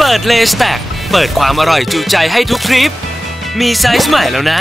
เปิดเลสแต็กเปิดความอร่อยจูใจให้ทุกทริป มีไซส์ใหม่แล้วนะ